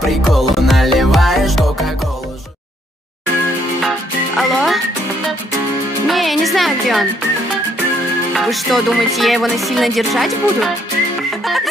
приколу наливаешь кока-колу Алло? Не, я не знаю, где он Вы что, думаете, я его насильно держать буду?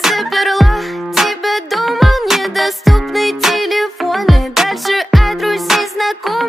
Заперла тебя дома, недоступны телефоны Дальше от друзей знакомых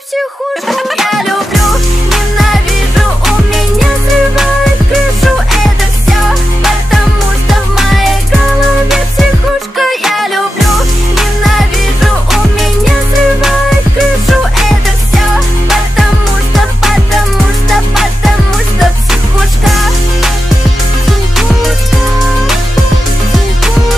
всех хуже я люблю.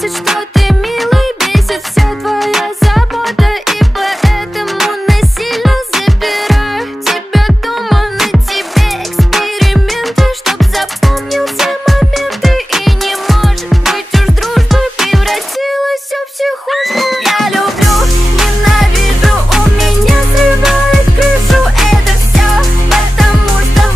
Esses totem